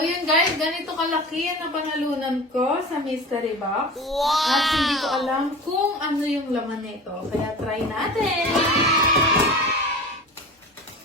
So yun guys, ganito kalaki ang napanalunan ko sa mystery box. At hindi ko alam kung ano yung laman nito. Kaya try natin.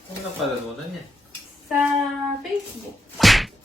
Kung napalanunan niya. Sa Facebook.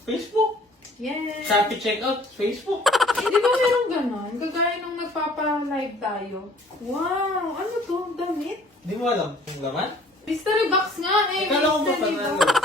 Facebook. Yes. Shopee checkout. Facebook. Hindi ba meron ganon? Kagaya nung nagpapa-live tayo. Wow! Ano to? Damit? Di mo alam kung laman? Mystery box nga eh. Akala ko ba mystery panalo? box. Ah,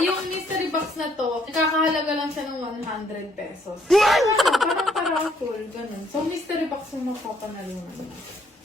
Yung mystery box na to, nakakahalaga lang siya ng 100 pesos. Ano, parang paraffol, ganun. So, mystery box yung mapapanalunan.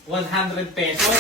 100 pesos.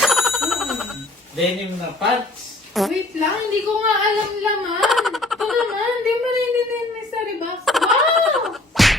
Then yung na pads. Wait lang, hindi ko nga alam laman. Ito naman, hindi mo naiintindihan yung mystery box. Wow! Ay,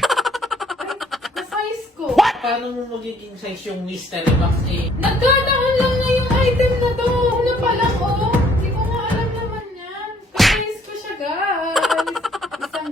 ka-size ko. Paano mo magiging size yung mystery box eh? Nagkataon lang na yung item na to. Ano pa lang,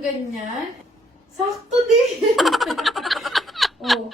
ganyan. Sakto din. oh.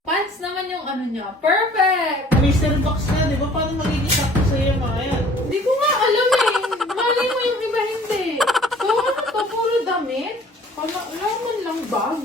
Pants naman yung ano niya. Perfect! Mystery box na, di ba? Paano magiging sakto sa'yo yung mga yan? Hindi ko nga alam eh. Malay mo yung iba hindi. So ano to? Puro damit? Wala, laman lang bag.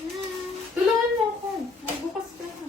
Hmm, tulungan mo ako. Magbukas ka na.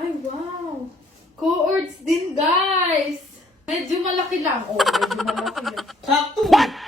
Ay, wow. Co-ords din, guys. Medyo malaki lang. Oh, medyo malaki lang. Sakto! Medyo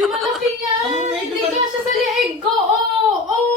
Hindi mal- ka siya sa liig ko. Oh, oh.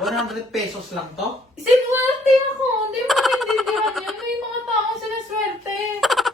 100 pesos lang to? Sinwerte ako. Hindi mo naiintindihan yun. May mga taong sinaswerte.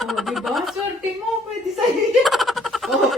Oh, di ba? Swerte mo. Pwede sa'yo yan. Oh,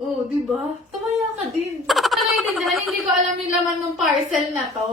Oh, di ba? Tumaya ka din. Ano naiintindihan? Hindi ko alam yung laman ng parcel na to.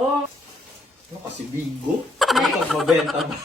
ano kasi bingo? Ano pag mabenta ba?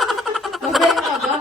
Mabenta ba?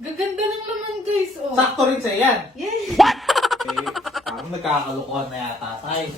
Gaganda ng laman, guys. Oh. Sakto rin sa'yo yan. Yes. Eh, parang nagkakalukuhan na yata tayo.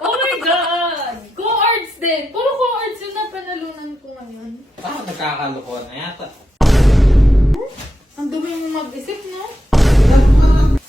Oh my God! Co-arts din. Puro co-arts yung napanalunan ko ngayon. Parang nagkakalukuhan na yata. Ang dumi mo mag-isip, no?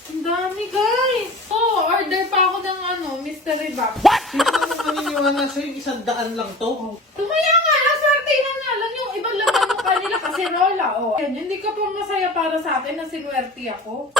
Ang dami, guys! Oh, order pa ako ng ano, mystery box. Sino mo maniniwala sa'yo? Isang daan lang to. Tumaya nga, aswerte na nga lang yung ibang laman mo kanila kasi rola, oh. Yan, hindi ka pa masaya para sa akin na sinwerte ako.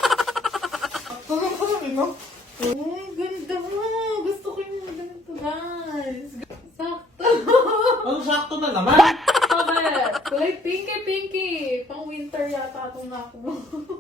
Tulong ko lang, no? Oh, ganda mo. Gusto ko yung ganito, guys. Sakto. Ano sakto na naman? Bakit? Kulay pinky-pinky. Pang winter yata itong nako mo.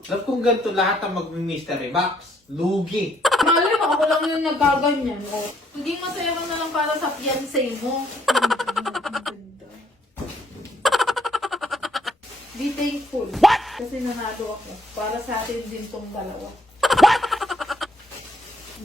Alam kong ganito lahat ang mag-mystery box. Lugi. Malay mo, ako lang yung nagaganyan, oh. Maging masaya ka na lang para sa fiancé mo. Be thankful. What? Kasi nanalo ako. Para sa atin din tong dalawa.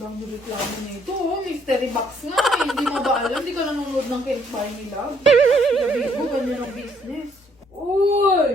Bang reklamo nito, oh. Mystery box nga eh. Hindi mo ba alam? Hindi ka nanonood ng Can't Buy Me Love. Sabi ko, ganyan ang business. Uy!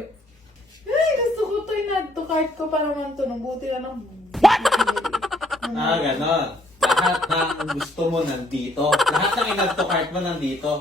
Ay, gusto ko to in-add to cart ko para man to. Nang buti na ng... Ah, ganon. Lahat ng gusto mo nandito. Lahat ng in to cart mo nandito.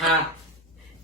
ha?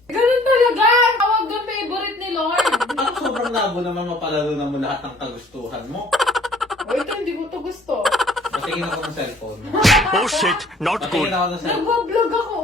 Ganun talaga! Tawag ang favorite ni Lord. Ako sobrang labo naman mapalalunan mo lahat ng kagustuhan mo. Hindi ko to gusto. Patingin ako ng cellphone. Oh shit, not Patingin good. ako ng cellphone. Nagbablog ako.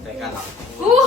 Teka lang. Oh.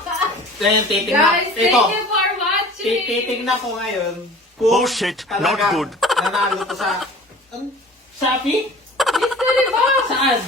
Ngayon, titignan. Guys, thank Ito. you for watching. Ti- Titignan ko ngayon. Oh, shit. Not good. Nanalo ko sa... Ano? Shopee? Mystery box! Saan?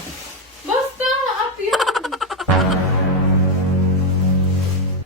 Basta, up yun.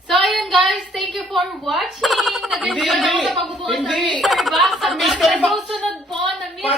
So, ayun guys, thank you for watching. Nag-enjoy Hindi, ako hindi. sa pagbubuhat ng Hindi. mystery box. At Ang mystery box. susunod po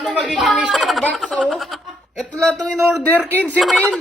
Paano magiging mystery box, oh? Ito lahat ng in-order, 15 mil!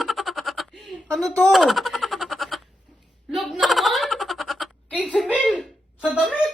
Ano to? Log naman. 15 mil! Sa damit!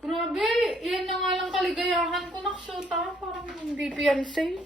Grabe, yan na nga lang kaligayahan ko. Nakshuta, parang hindi fiancé.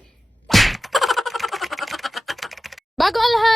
Bago ang lahat,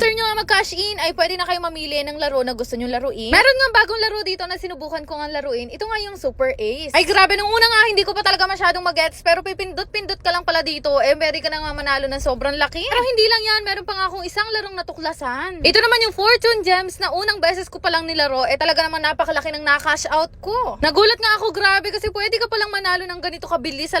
After nyo nga mag-cash in, ay pwede na kayo mamili ng laro na gusto nyo laruin. Meron nga bagong laro dito na sinubukan ko nga laruin. Ito nga yung Super Ace. Ay grabe, nung una nga hindi ko pa talaga masyadong magets pero pipindot-pindot ka lang pala dito. Eh, pwede ka na nga manalo ng sobrang laki. Pero hindi lang yan, meron pa nga akong isang larong natuklasan. Ito naman yung Fortune Gems na unang beses ko palang nilaro. Eh talaga naman napakalaki ng na-cash out ko. Nagulat nga ako grabe kasi pwede ka palang manalo ng ganito kabili sa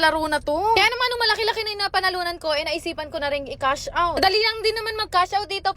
laro na to. Kaya naman nung malaki-laki na yung napanalunan ko, eh naisipan ko na rin i-cash out. Madali lang din naman mag-cash out dito.